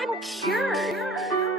I'm cured.